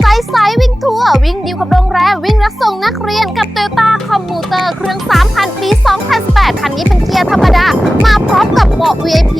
ไซส์วิ่งทัวร์วิ่งดีลกับโรงแรม วิ่งรับส่งนักเรียนกับ Toyota Commuter เครื่อง 3,000 ปี 2018 คันนี้เป็นเกียร์ธรรมดา มาพร้อมกับเบาะ VIP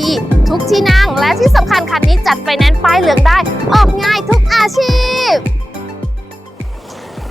ทุกที่นั่งและที่สำคัญคันนี้จัดไฟแนนซ์ป้ายเหลืองได้ ออกง่ายทุกอาชีพ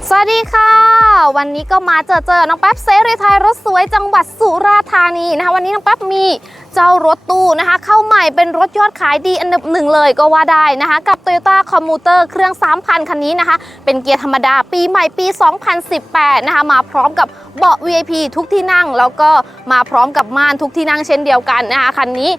สวัสดีค่ะ วันนี้ก็มาเจอเจอน้องแป๊บเซรีไทยรถสวยจังหวัดสุราษฎร์ธานีนะคะ วันนี้น้องแป๊บมีเจ้ารถตู้นะคะ เข้าใหม่เป็นรถยอดขายดีอันดับหนึ่งเลยก็ว่าได้นะคะ กับ Toyota Commuter เครื่อง 3,000 คันนี้นะคะ เป็นเกียร์ธรรมดาปีใหม่ปี 2018 นะคะ มาพร้อมกับเบาะ VIP ทุกที่นั่ง แล้วก็มาพร้อมกับม่านทุกที่นั่งเช่นเดียวกันนะคะคันนี้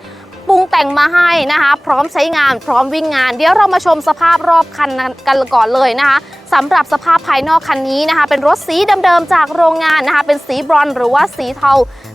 ปรุงแต่งมาให้นะคะ พร้อมใช้งานพร้อมวิ่งงาน เดี๋ยวเรามาชมสภาพรอบคันกันก่อนเลยนะคะ สำหรับสภาพภายนอกคันนี้นะคะ เป็นรถสีเดิมๆจากโรงงานนะคะ เป็นสีบรอนหรือว่าสีเทา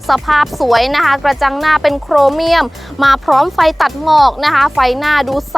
สภาพสวยนะคะ กระจังหน้าเป็นโครเมียม มาพร้อมไฟตัดหมอกนะคะ ไฟหน้าดูใส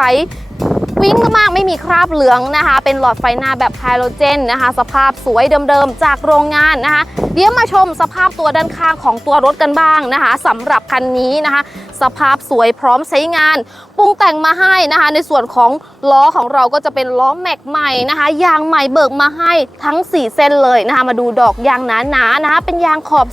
วิ่งมากๆไม่มีคราบเหลืองนะคะ เป็นหลอดไฟหน้าแบบไฮโลเจนนะคะ สภาพสวยเดิมๆจากโรงงานนะคะ เดี๋ยวมาชมสภาพตัวด้านข้างของตัวรถกันบ้างนะคะสำหรับคันนี้นะคะ สภาพสวยพร้อมใช้งานปรุงแต่งมาให้นะคะ ในส่วนของล้อของเราก็จะเป็นล้อแม็กใหม่นะคะยางใหม่เบิกมาให้ทั้ง 4 เส้นเลยนะคะ มาดูดอกยางหนาๆนะคะ เป็นยางขอบ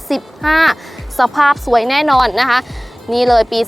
15 สภาพสวยแน่นอนนะคะ นี่เลยปี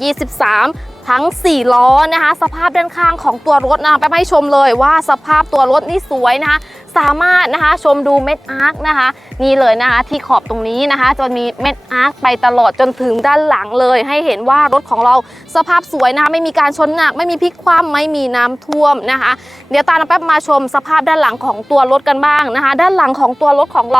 2023 ทั้ง 4 ล้อนะคะ สภาพด้านข้างของตัวรถนะไปให้ชมเลยว่าสภาพตัวรถนี่สวยนะคะ สามารถนะคะชมดูเม็ดอาร์คนะคะ นี่เลยนะคะที่ขอบตรงนี้นะคะจนมีเม็ดอาร์คไปตลอดจนถึงด้านหลังเลย ให้เห็นว่ารถของเราสภาพสวยนะคะไม่มีการชนหนักไม่มีพลิกคว่ำไม่มีน้ำท่วมนะคะ เดี๋ยวตาแป๊บมาชมสภาพด้านหลังของตัวรถกันบ้างนะคะ ด้านหลังของตัวรถของเร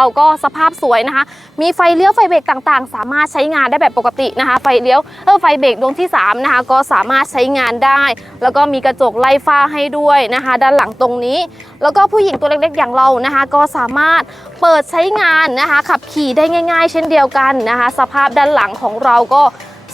าก็สภาพสวยนะคะ มีไฟเลี้ยวไฟเบรกต่างๆ สามารถใช้งานได้แบบปกตินะคะ ไฟเลี้ยวเออไฟเบรกดวงที่สามนะคะก็สามารถใช้งานได้ แล้วก็มีกระจกไล่ฟ้าให้ด้วยนะคะ ด้านหลังตรงนี้ แล้วก็ผู้หญิงตัวเล็กๆอย่างเรานะคะก็สามารถเปิดใช้งานนะคะขับขี่ได้ง่าย ๆ เช่นเดียวกันนะคะ สภาพด้านหลังของเราก็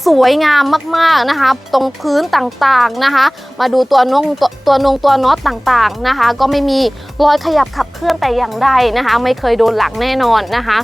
สวยงามมากๆนะคะ ตรงพื้นต่างๆนะคะ มาดูตัวนงตตัวนงตัวน็อตต่างๆนะคะ ก็ไม่มีรอยขยับขับเคลื่อนแต่อย่างใดนะคะ ไม่เคยโดนหลังแน่นอนนะคะ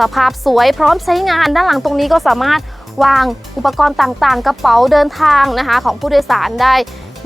สภาพสวยพร้อมใช้งานด้านหลังตรงนี้ก็สามารถวางอุปกรณ์ต่างๆ กระเป๋าเดินทางนะคะ ของผู้โดยสารได้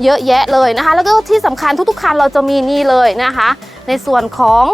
เยอะแยะเลยนะคะ แล้วก็ที่สำคัญทุกๆคันเราจะมีนี่เลยนะคะ ในส่วนของ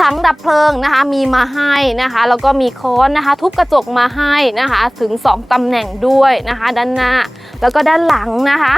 ถังดับเพลิงนะคะมีมาให้นะคะแล้วก็มีค้อนนะคะ ทุบกระจกมาให้นะคะถึง 2ตำแหน่งด้วยนะคะ ด้านหน้าแล้วก็ด้านหลังนะคะ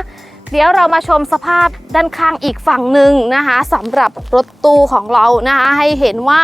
เดี๋ยวเรามาชมสภาพด้านข้างอีกฝั่งหนึ่งนะคะสำหรับรถตู้ของเรานะคะ ให้เห็นว่า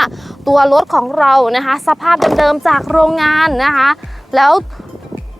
ตัวรถของเรานะคะ สภาพเดิมๆจากโรงงานนะคะ แล้ว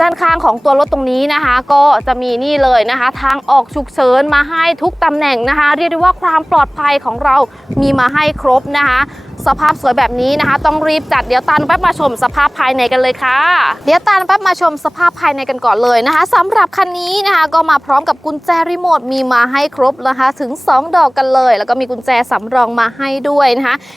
ด้านข้างของตัวรถตรงนี้นะคะ ก็จะมีนี่เลยนะคะ ทางออกฉุกเฉินมาให้ทุกตำแหน่งนะคะ เรียกได้ว่าความปลอดภัยของเรามีมาให้ครบนะคะ สภาพสวยแบบนี้นะคะ ต้องรีบจัดเดี๋ยวตามแป๊บมาชมสภาพภายในกันเลยค่ะ เดี๋ยวตามแป๊บมาชมสภาพภายในกันก่อนเลยนะคะสำหรับคันนี้นะคะ ก็มาพร้อมกับกุญแจรีโมทมีมาให้ครบนะคะ ถึง 2 ดอกกันเลย แล้วก็มีกุญแจสำรองมาให้ด้วยนะคะ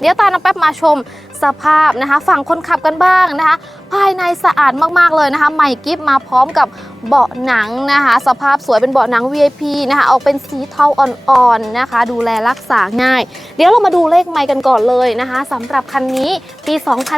เดี๋ยวตามแป๊บมาชม สภาพนะคะฝั่งคนขับกันบ้างนะคะ ภายในสะอาดมากๆเลยนะคะใหม่กิฟมาพร้อมกับเบาะหนังนะคะ สภาพสวยเป็นเบาะหนัง VIP นะคะออกเป็นสีเทาอ่อนๆนะคะ ดูแลรักษาง่าย เดี๋ยวเรามาดูเลขไมค์กันก่อนเลยนะคะสำหรับคันนี้ปี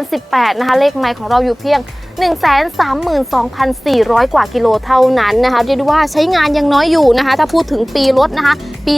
2018 นะคะเลขไมค์ของเราอยู่เพียง 132,400 กว่ากิโลเท่านั้นนะคะเรียกได้ว่าใช้งานยังน้อยอยู่นะคะ ถ้าพูดถึงปีรถนะคะ ปี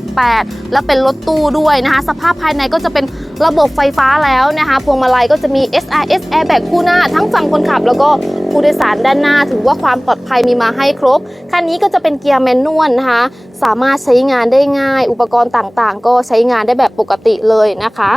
2018 แล้วเป็นรถตู้ด้วยนะคะ สภาพภายในก็จะเป็นระบบไฟฟ้าแล้วนะคะ พวงมาลัยก็จะมี SRS airbag คู่หน้า ทั้งฝั่งคนขับแล้วก็ผู้โดยสารด้านหน้าถือว่าความปลอดภัยมีมาให้ครบ คันนี้ก็จะเป็นเกียร์แมนนวลนะคะ สามารถใช้งานได้ง่าย อุปกรณ์ต่างๆ ก็ใช้งานได้แบบปกติเลยนะคะ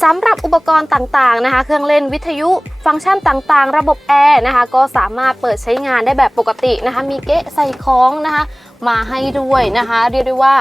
สำหรับอุปกรณ์ต่างๆนะคะ เครื่องเล่นวิทยุ ฟังก์ชันต่างๆ ระบบแอร์นะคะ ก็สามารถเปิดใช้งานได้แบบปกตินะคะ มีเก๊ะใส่ของนะคะ มาให้ด้วยนะคะ เรียกได้ว่า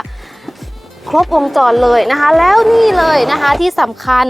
ครบวงจรเลยนะคะ แล้วนี่เลยนะคะที่สำคัญ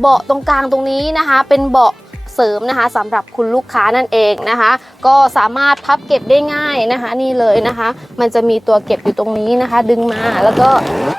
เบาะตรงกลางตรงนี้นะคะ เป็นเบาะเสริมนะคะสำหรับคุณลูกค้านั่นเองนะคะ ก็สามารถพับเก็บได้ง่ายนะคะ นี่เลยนะคะ มันจะมีตัวเก็บอยู่ตรงนี้นะคะ ดึงมาแล้วก็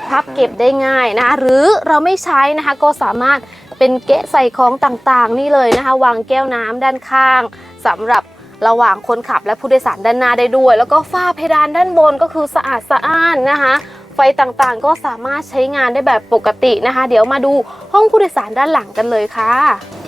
พับเก็บได้ง่ายนะคะ หรือเราไม่ใช้นะคะก็สามารถเป็นเกะใส่ของต่างๆ นี่เลยนะคะ วางแก้วน้ำด้านข้างสำหรับระหว่างคนขับและผู้โดยสารด้านหน้าได้ด้วย แล้วก็ฝ้าเพดานด้านบนก็คือสะอาดสะอ้านนะคะ ไฟต่างๆ ก็สามารถใช้งานได้แบบปกตินะคะ เดี๋ยวมาดูห้องผู้โดยสารด้านหลังกันเลยค่ะ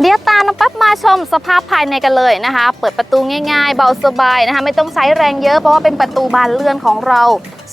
เดี๋ยวตามน้องปั๊บมาชมสภาพภายในกันเลยนะคะ เปิดประตูง่ายๆ เบาสบายนะคะ ไม่ต้องใช้แรงเยอะเพราะว่าเป็นประตูบานเลื่อนของเรา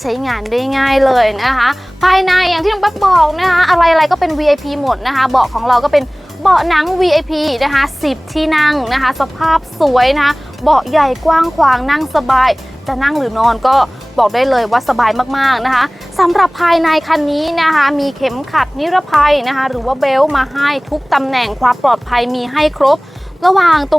ใช้งานได้ง่ายเลยนะคะ ภายในอย่างที่น้องปั๊บบอกนะคะ อะไรๆก็เป็น VIP หมดนะคะ เบาะของเราก็เป็นเบาะหนัง VIP นะคะ 10 ที่นั่งนะคะ สภาพสวยนะคะ เบาะใหญ่กว้างขวางนั่งสบาย จะนั่งหรือนอนก็บอกได้เลยว่าสบายมากๆนะคะสำหรับภายในคันนี้นะคะ มีเข็มขัดนิรภัยนะคะ หรือว่าเบลต์มาให้ทุกตำแหน่งความปลอดภัยมีให้ครบ ระหว่างตร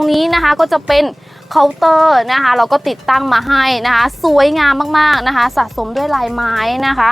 งนี้นะคะก็จะเป็นเคาน์เตอร์นะคะเราก็ติดตั้งมาให้นะคะ สวยงามมากๆนะคะ สะสมด้วยลายไม้นะคะ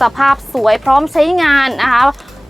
สภาพสวยพร้อมใช้งานนะคะ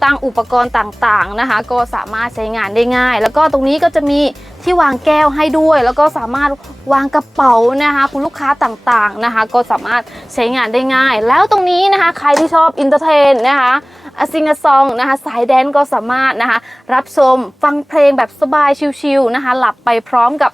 ตั้งอุปกรณ์ต่างๆนะคะ ก็สามารถใช้งานได้ง่าย แล้วก็ตรงนี้ก็จะมีที่วางแก้วให้ด้วย แล้วก็สามารถวางกระเป๋านะคะ คุณลูกค้าต่างๆนะคะ ก็สามารถใช้งานได้ง่าย แล้วตรงนี้นะคะใครที่ชอบอินเตอร์เทนนะคะอซิงซองนะคะสายแดนก็สามารถนะคะ รับชมฟังเพลงแบบสบายชิลๆนะคะ หลับไปพร้อมกับ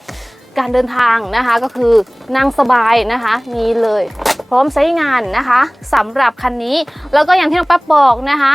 การเดินทางนะคะ ก็คือนั่งสบายนะคะนี่เลย พร้อมใช้งานนะคะสำหรับคันนี้ แล้วก็อย่างที่น้องแป๊บบอกนะคะ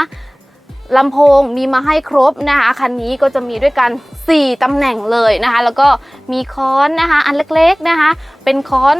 ลำโพงมีมาให้ครบนะคะคันนี้ก็จะมีด้วยกัน 4 ตำแหน่งเลยนะคะ แล้วก็มีค้อนนะคะอันเล็กๆนะคะ เป็นค้อน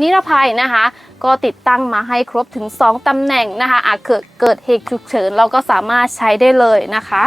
นิรภัยนะคะ ก็ติดตั้งมาให้ครบถึง 2 ตำแหน่งนะคะอาจเกิดเกิดเหตุฉุกเฉิน เราก็สามารถใช้ได้เลยนะคะ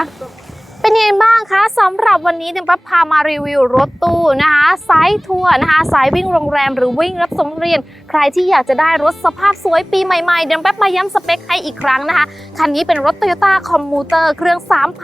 เป็นยังไงบ้างคะสำหรับวันนี้เดี๋ยวปั๊บพามารีวิวรถตู้นะคะสายทัวร์นะคะสายวิ่งโรงแรมหรือวิ่งรับส่งนักเรียนใครที่อยากจะได้รถสภาพสวยปีใหม่ๆ เดี๋ยวแป๊บมาย้ำสเปคให้อีกครั้งนะคะ คันนี้เป็นรถ Toyota Commuter เครื่อง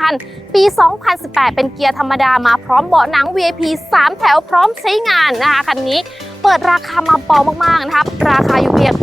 3,000 ปี 2018 เป็นเกียร์ธรรมดามาพร้อมเบาะหนัง VIP 3 แถวพร้อมใช้งานนะคะ คันนี้เปิดราคามาเบามากๆนะคะราคาอยู่เพียง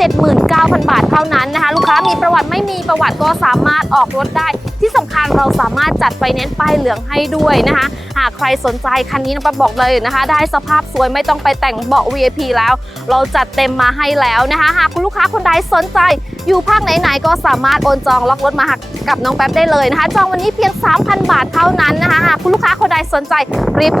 879,000 บาทเท่านั้นนะคะ ลูกค้ามีประวัติไม่มีประวัติก็สามารถออกรถได้ ที่สำคัญเราสามารถจัดไฟแนนซ์ป้ายเหลืองให้ด้วยนะคะหากใครสนใจคันนี้น้องป๊บบอกเลยนะคะ ได้สภาพสวยไม่ต้องไปแต่งเบาะ VIP แล้วเราจัดเต็มมาให้แล้วนะคะหากคุณลูกค้าคนใดสนใจ อยู่ภาคไหนๆก็สามารถโอนจองล็อกรถมาหักกับน้องแป๊บได้เลยนะคะ จองวันนี้เพียง 3,000 บาทเท่านั้นนะคะหากคุณลูกค้าคนใดสนใจรีบโ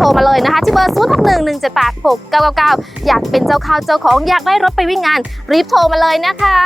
ทรมาเลยนะคะที่เบอร์ 0 6 1 1 7 8 6 9 9 9 อยากเป็นเจ้าข้าวเจ้าของอยากได้รถไปวิ่งงาน รีบโทรมาเลยนะคะ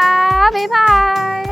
บ๊ายบาย